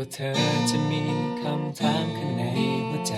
ว่าเธอจะมีคำถามข้างในหัวใจ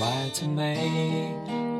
ว่าทำไม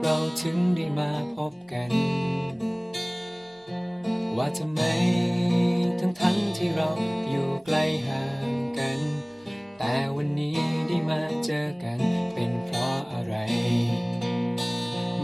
เราถึงได้มาพบกัน ว่าทำไมทั้งทั้งๆที่เราอยู่ไกลห่างกัน แต่วันนี้ได้มาเจอกันเป็นเพราะอะไร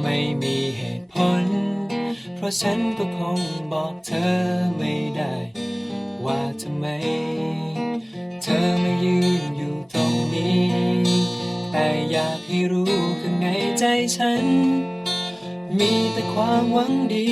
ไม่มีเหตุผล เพราะฉันก็คงบอกเธอไม่ได้ ว่าทำไม เธอมายืนอยู่ตรงนี้ แต่อยากให้รู้ข้างในใจฉัน มีแต่ความหวังดี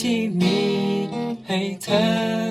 ที่มีให้เธอ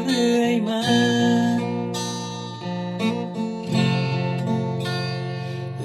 เรื่อยมา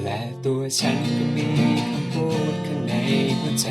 และตัวฉันก็มีคำพูดข้างในหัวใจ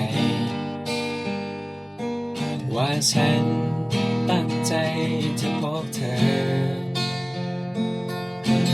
ว่าฉัน จะพบเธอ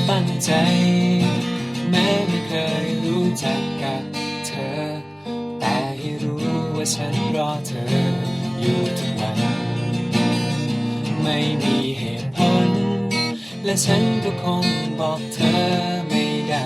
ตั้งใจ แม้ไม่เคยรู้จักกับเธอ แต่ให้รู้ว่าฉันรอเธอ อยู่ทุกวัน ไม่มีเหตุผล และฉันก็คงบอกเธอไม่ได้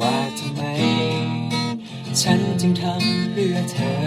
ว่าทำไม ฉันจึงทำเพื่อเธอ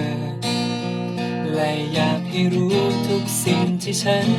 และอยากให้รู้ทุกสิ่งที่ฉัน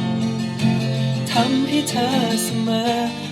ทำให้เธอเสมอ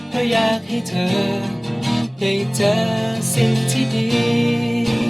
เพราะอยากให้เธอ ได้เจอสิ่งที่ดี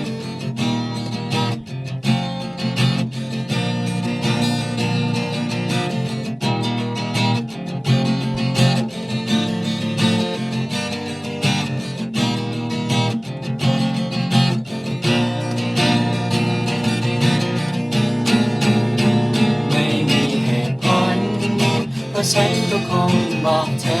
ก็คงบอกเธอ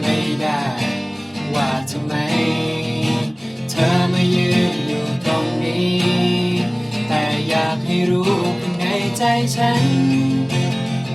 ไม่ได้ ว่าทำไม เธอมายืนอยู่ตรงนี้ แต่อยากให้รู้ข้างในใจฉัน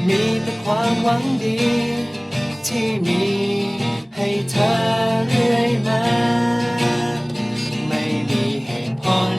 มีแต่ความหวังดี ที่มีให้เธอเรื่อยมา ไม่มีเหตุผล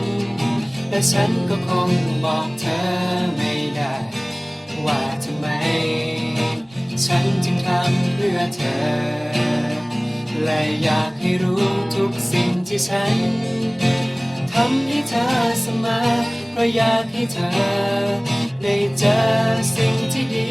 และฉันก็คงบอกเธอ อเธอ และอยากให้รู้ทุกสิ่งที่ฉันทำให้เธอเสมอเพราะอยากให้เธอ ได้เจอสิ่งที่ดี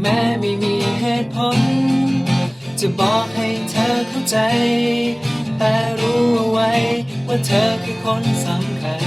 แม้ไม่มีเหตุผล จะบอกให้เธอเข้าใจ แต่รู้เอาไว้ว่าเธอคือคนสำคัญ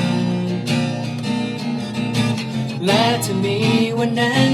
และจะมีวันนั้น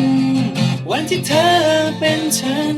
วันที่เธอเป็นฉัน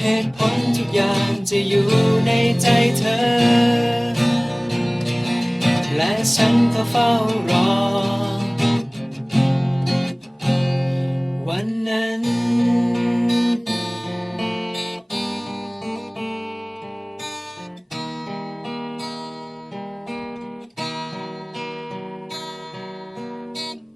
เหตุผลทุกอย่างจะอยู่ในใจเธอ และฉันก็เฝ้ารอ